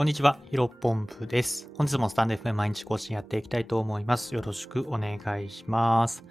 こんにちは、ヒロポンプです。本日もスタンド FM 毎日更新やっていきたいと思います。よろしくお願いします。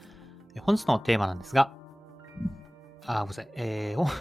本日のテーマなんですが、あ、ごめんなさい。えー、ごめん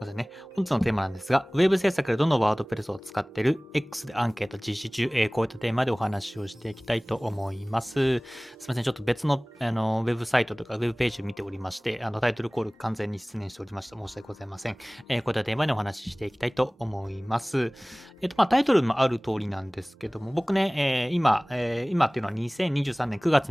なさいね。本日のテーマなんですが、ウェブ制作でどのワードプレスを使ってる X でアンケート実施中、えー、こういったテーマでお話をしていきたいと思います。すみません。ちょっと別のあのウェブサイトとかウェブページを見ておりまして、あのタイトルコール完全に失念しておりました。申し訳ございません。えー、こういったテーマでお話ししていきたいと思います。えっ、ー、と、まあ、タイトルもある通りなんですけども、僕ね、えー、今、えー、今っていうのは2023年9月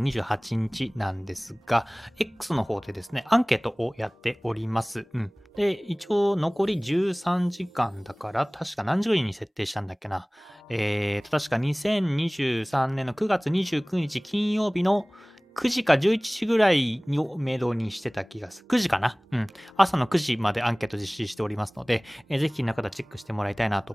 28日なんですが、X の方でですね、アンケートをやっております。うん。で、一応残り13時間だから、確か何時に設定したんだっけな。えーと、確か2023年の9月29日金曜日の9時か11時ぐらいをめどにしてた気がする。9時かな？うん。朝の9時までアンケート実施しておりますので、えー、ぜひ中田チェックしてもらいたいなと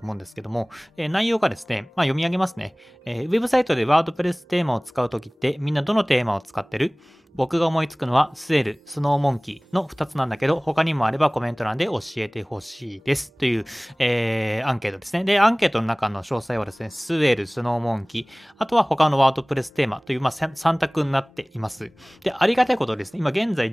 思うんですけども、えー、内容がですね、まあ読み上げますね。えー、ウェブサイトでワードプレステーマを使うときってみんなどのテーマを使ってる？僕が思いつくのは、スエル、スノーモンキーの2つなんだけど、他にもあればコメント欄で教えてほしいです。という、えー、アンケートですね。で、アンケートの中の詳細はですね、スエル、スノーモンキー、あとは他のワードプレステーマという、まあ、3択になっています。で、ありがたいことですね、今現在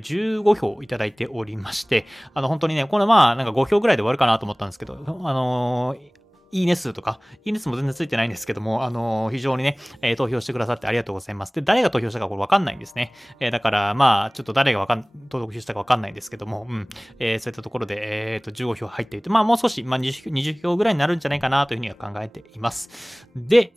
15票いただいておりまして、あの、本当にね、このまあ、なんか5票ぐらいで終わるかなと思ったんですけど、あのーいいね数とか、いいね数も全然ついてないんですけども、あのー、非常にね、えー、投票してくださってありがとうございます。で、誰が投票したかこれわかんないんですね。えー、だから、まあ、ちょっと誰がわかん、投票したかわかんないんですけども、うん、えそういったところで、えっ、と、15票入っていて、まあ、もう少し、まあ20、20票ぐらいになるんじゃないかなというふうには考えています。で、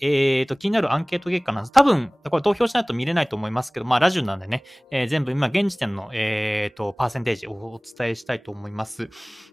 えっ、と、気になるアンケート結果なんです。多分、これ投票しないと見れないと思いますけど、まあ、ラジオなんでね、え全部今、現時点の、えっ、と、パーセンテージをお伝えしたいと思います。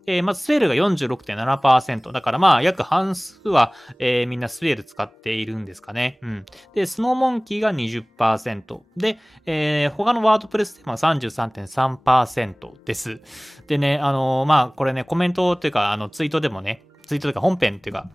えまず、スウェールが46.7%。だから、まあ、約半数は、えー、みんなスウェール使っているんですかね。うん。で、スノーモンキーが20%。で、えー、他のワードプレステーマは33.3%です。でね、あのー、まあ、これね、コメントというか、あの、ツイートでもね、ツイートというか本編というか、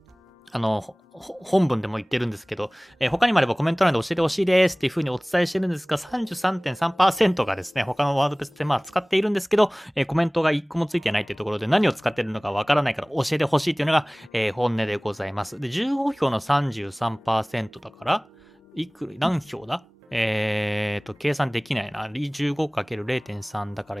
あの、本文でも言ってるんですけど、えー、他にもあればコメント欄で教えてほしいですっていうふうにお伝えしてるんですが、33.3%がですね、他のワードプレスでまあ使っているんですけど、えー、コメントが1個もついてないっていうところで何を使ってるのかわからないから教えてほしいっていうのが、えー、本音でございます。で、15票の33%だから、いくら、何票だ？えっ、ー、と、計算できないな。15×0.3 だから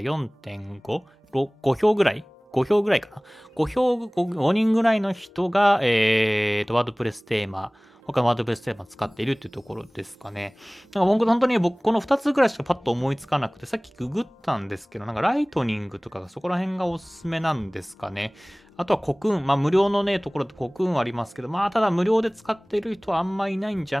4.5、5票ぐらい？5票ぐらいかな。5票、5人ぐらいの人が、えーと、ワードプレステーマ、他のワードプレステーマ使っているっていうところですかね。なんか僕本当に僕この2つぐらいしかパッと思いつかなくて、さっきググったんですけど、なんかライトニングとかがそこら辺がおすすめなんですかね。あとはコクーン、まあ無料のね、ところでコクーンありますけど、まあただ無料で使っている人はあんまいないんじゃ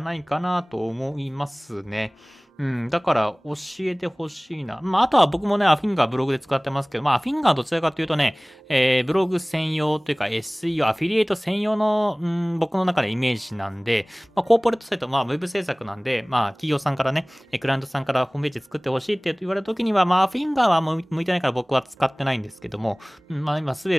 ないかなと思いますね。うん、だから教えてほしいな。まあ、あとは僕もね、アフィンガーブログで使ってますけど、まあ、アフィンガーどちらかというとね、えー、ブログ専用というか SEO、アフィリエイト専用の、うん、僕の中でイメージなんで、まあ、コーポレートサイト、まあ、ウェブ制作なんで、まあ、企業さんからね、クライアントさんからホームページ作ってほしいって言われた時には、まあ、アフィンガーは向いてないから僕は使ってないんですけども、まあ、今、スウェ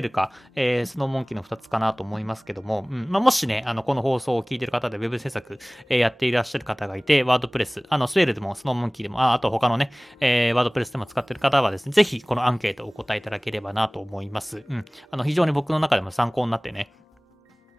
ルか、えー、スノーモンキーの2つかなと思いますけども、うん、まあ、もしね、あの、この放送を聞いてる方でウェブ制作、えー、やっていらっしゃる方がいて、ワードプレス、あの、スウェルでもスノーモンキーでも、ああと他のね、えー、ワードプレスでも使ってる方はですね、ぜひこのアンケートをお答えいただければなと思います。うん。あの、非常に僕の中でも参考になってね、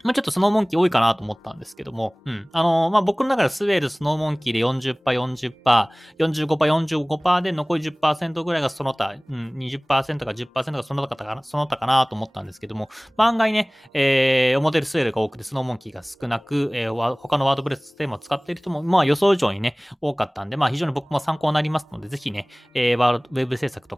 まあ、ちょっとスノーモンキー多いかなと思ったんですけども、うん。あのー、まあ、僕の中でスウェール、スノーモンキーで40%、40%、45%、45%で残り10%ぐらいがその他、うん、20%か10%がその他かな、その他かなと思ったんですけども、まあ、案外ね、えー、モデルスウェールが多くてスノーモンキーが少なく、えー、他のワードプレステーマを使っている人も、まあ、予想以上にね、多かったんで、まあ、非常に僕も参考になりますので、ぜひね、えー、ワードウェブ制作と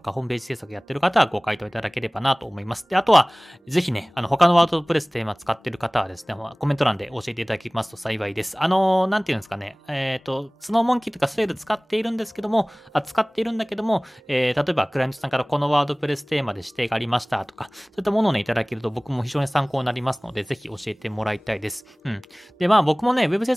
かホームページ制作やってる方はご回答いただければなと思います。で、あとは、ぜひね、あの、他のワードプレステーマ使ってる方はですね、コメント欄で教えていただきますと幸いです。あのー、なんていうんですかね、えっ、ー、と、スノーモンキーとかスウェール使っているんですけども、あ使っているんだけども、えー、例えばクライアントさんからこのワードプレステーマで指定がありましたとか、そういったものをね、いただけると僕も非常に参考になりますので、ぜひ教えてもらいたいです。うん。で、まあ僕もね、ウェブ制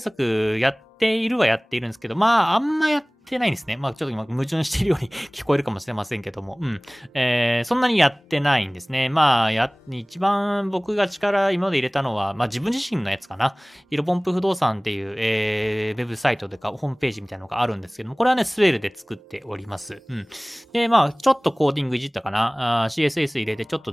作やっているはやっているんですけど、まああんまやってないんですね。まあちょっと今矛盾しているように 聞こえるかもしれませんけども、うん。えー、そんなにやってないんですね。まあ、や、一番僕が力今まで入れたのは、まあ自分自身のやつかな。ヒロポンプ不動産っていう、えー、ウェブサイトとかホームページみたいなのがあるんですけども、これはね、スウェルで作っております。うん。で、まあ、ちょっとコーディングいじったかな。CSS 入れて、ちょっと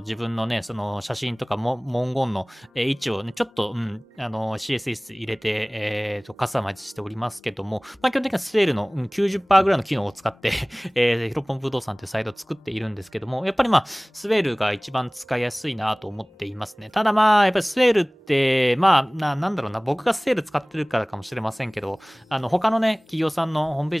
自分のね、その写真とかも文言の、えー、位置をね、ちょっと、うん、あの、CSS 入れて、えー、と、カスタマイズしておりますけども、まあ、基本的にはスウェルの、うん、90%ぐらいの機能を使って えー、ヒロポン不動産というサイトを作っているんですけども、やっぱりまあ、スウェールが一番使いやすいなと思っていますね。ただまあ、やっぱりスウェールって、まあ、な、なんだろうな、僕がスウェール使ってるからかもしれませんけど、あの、他のね、企業さんのホームペー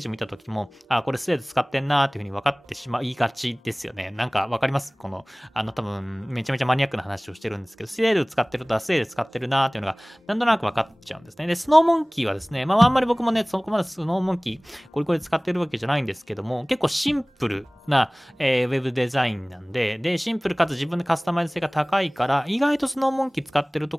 ジ見たときも、あ、これスウェール使ってんなーっていうふうに分かってしまいがちですよね。なんか分かります？この、あの、多分、めちゃめちゃマニアックな話をしてるんですけど、スウェール使ってるとはスウェール使ってるなーっていうのが、なんとなく分かっちゃうんですね。で、スノーモンキーはですね、まあ、あんまり僕もね、そこまでスノーモンキー、ゴリゴリ使ってるわけじゃないんですけども、結構シンプルな、えー、ウェブデザインなんで、で、シンプルかつ自分でカスタマイズ性が高いから、意外とスノーモンキー使ってると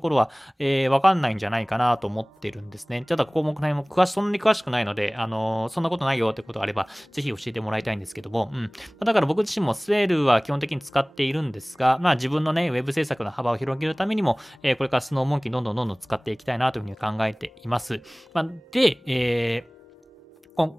ころは、えー、わかんないんじゃないかなと思ってるんですね。ただ、項目内も詳し、そんなに詳しくないので、あのー、そんなことないよってことがあれば、ぜひ教えてもらいたいんですけども、うん。だから僕自身もスウェールは基本的に使っているんですが、まあ自分のね、ウェブ制作の幅を広げるためにも、えー、これからスノーモンキーどんどんどんどん使っていきたいなというふうに考えています。まあ、で、えー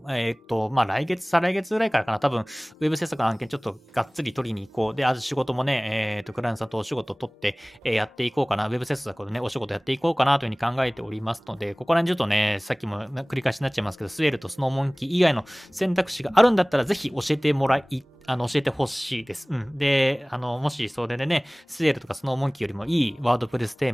えっ、と、まあ、来月、再来月ぐらいからかな、多分、ウェブ制作の案件ちょっとがっつり取りに行こう。で、あと仕事もね、えっ、と、クライアントさんとお仕事取って、えー、やっていこうかな。ウェブ制作のね、お仕事やっていこうかなというふうに考えておりますので、ここら辺ちょっとね、さっきも繰り返しになっちゃいますけど、スウェルとスノーモンキー以外の選択肢があるんだったら、ぜひ教えてもらいたいあの、教えてほしいです。うん。で、あの、もしそれでね、スエルとかスノーモンキーよりもいいワードプレステー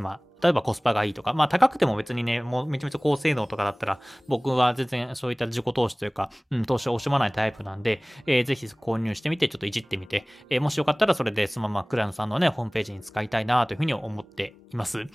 マ、例えばコスパがいいとか、まあ高くても別にね、もうめちゃめちゃ高性能とかだったら、僕は全然そういった自己投資というか、うん、投資を惜しまないタイプなんで、えー、ぜひ購入してみて、ちょっといじってみて、えー、もしよかったらそれでそのままクライアンさんのね、ホームページに使いたいなというふうに思っています。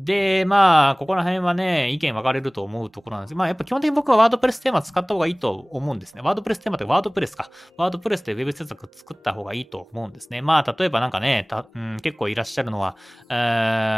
で、まあ、ここら辺はね、意見分かれると思うところなんですけどまあ、やっぱ基本的に僕はワードプレステーマ使った方がいいと思うんですね。ワードプレステーマってワードプレスか。ワードプレスで Web 制作作った方がいいと思うんですね。まあ、例えばなんかね、うん、結構いらっしゃるのは、え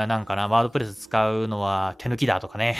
ー、なんかな、ワードプレス使うのは手抜きだとかね。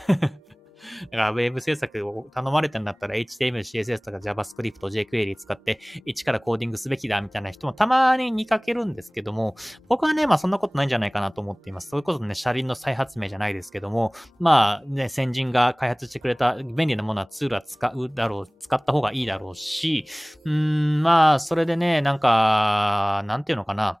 だから、ウェブ制作を頼まれたんだったら HTML、CSS とか JavaScript、jQuery 使って一からコーディングすべきだみたいな人もたまに見かけるんですけども、僕はね、まあそんなことないんじゃないかなと思っています。それこそね、車輪の再発明じゃないですけども、まあね、先人が開発してくれた便利なものはツールは使うだろう、使った方がいいだろうし、うーん、まあ、それでね、なんか、なんていうのかな。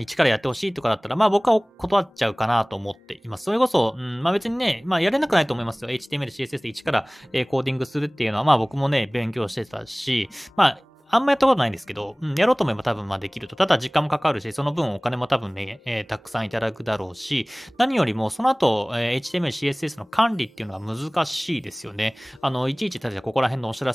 一からやってほしいとかだったら、まあ僕は断っちゃうかなと思っています。それこそ、うん、まあ別にね、まあやれなくないと思いますよ。HTML、CSS で一から、えー、コーディングするっていうのは、まあ僕もね、勉強してたし、まああんまやったことないんですけど、うん、やろうと思えば多分まあできると。ただ時間もかかるし、その分お金も多分ね、えー、たくさんいただくだろうし、何よりもその後、えー、HTML、CSS の管理っていうのは難しいですよね。あの、いちいち、例えばここら辺のお知ら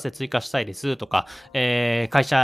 せ追加したいですとか、えー、会社、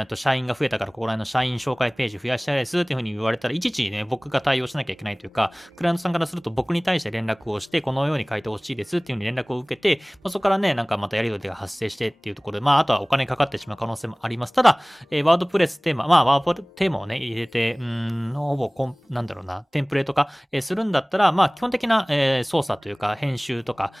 えー、と社員が増えたからここら辺の社員紹介ページ増やしたいですっていうふうに言われたら、いちいちね、僕が対応しなきゃいけないというか、クライアントさんからすると僕に対して連絡をして、このように書いてほしいですっていうふうに連絡を受けて、まあ、そこからね、なんかまたやり取りが発生してっていうところで、まあ、あとはお金かかってしまう可能性もあります。ただ、えー、ワードプレステーマ、まあ、ワードテーマをね、入れて、うん、ほぼコン、なんだろうな、テンプレート化、えー、するんだったら、まあ、基本的な、えー、操作というか、編集とか、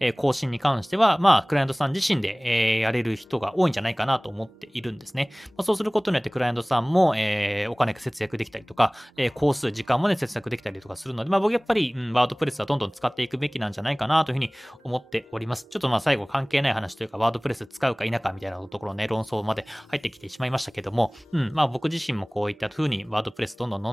えー、更新に関しては、まあ、クライアントさん自身で、えー、やれる人が多いんじゃないかなと思っているんですね。まあ、そうすることによって、クライアントさんも、えー、お金が節約できたりとか、えー、工数、時間もね、節約できたりとかするので、まあ、僕やっぱり、うん、ワードプレスはどんどん使っていくべきなんじゃないかなというふうに思っております。ちょっとまあ、最後関係ない話というか、ワードプレス使うか否かみたいなところね、論争まで入ってきてしまいましたけども、うん、まあ僕自身もこういった風にワードプレスどんどんど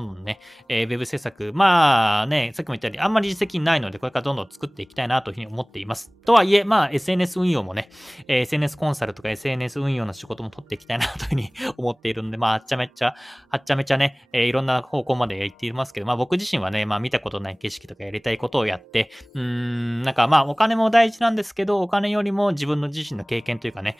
んどんね、えー、ウェブ制作、まあね、さっきも言ったようにあんまり実績ないので、これからどんどん作っていきたいなというふうに思っています。とはいえ、まあ SNS 運用もね、えー、SNS コンサルとか SNS 運用の仕事も取っていきたいなというふうに思っているので、まああっちゃめっちゃ、あっちゃめちゃね、えー、いろんな方向までやっていますけど、まあ僕自身はね、まあ見たことない景色とかやりたいことをやって、うーん、なんかまあお金も大事なんですけど、お金よりも自分の自身の経験というかね、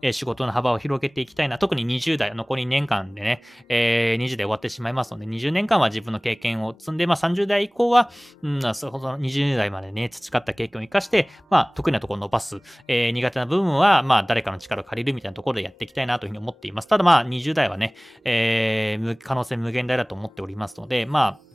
え仕事の幅を広げていきたいな。特に20代、残り2年間でね、えー、20代終わってしまいますので、20年間は自分の経験を積んで、まあ30代以降は、うん、その20代までね、培った経験を生かして、まあ得意なところを伸ばす、えー、苦手な部分は、まあ誰かの力を借りるみたいなところでやっていきたいなというふうに思っています。ただまあ20代はね、えー、可能性無限大だと思っておりますので、まあ、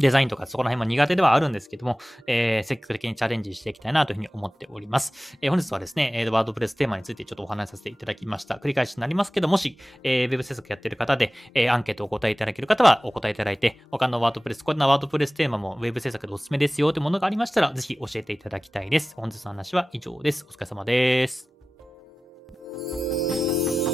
デザインとかそこら辺も苦手ではあるんですけども、えー、積極的にチャレンジしていきたいなというふうに思っております。えー、本日はですね、えー、ワードプレステーマについてちょっとお話しさせていただきました。繰り返しになりますけど、もし、えー、ウェブ制作やってる方で、えー、アンケートをお答えいただける方はお答えいただいて、他のワードプレス、こんなワードプレステーマもウェブ制作でおすすめですよというものがありましたら、ぜひ教えていただきたいです。本日の話は以上です。お疲れ様です。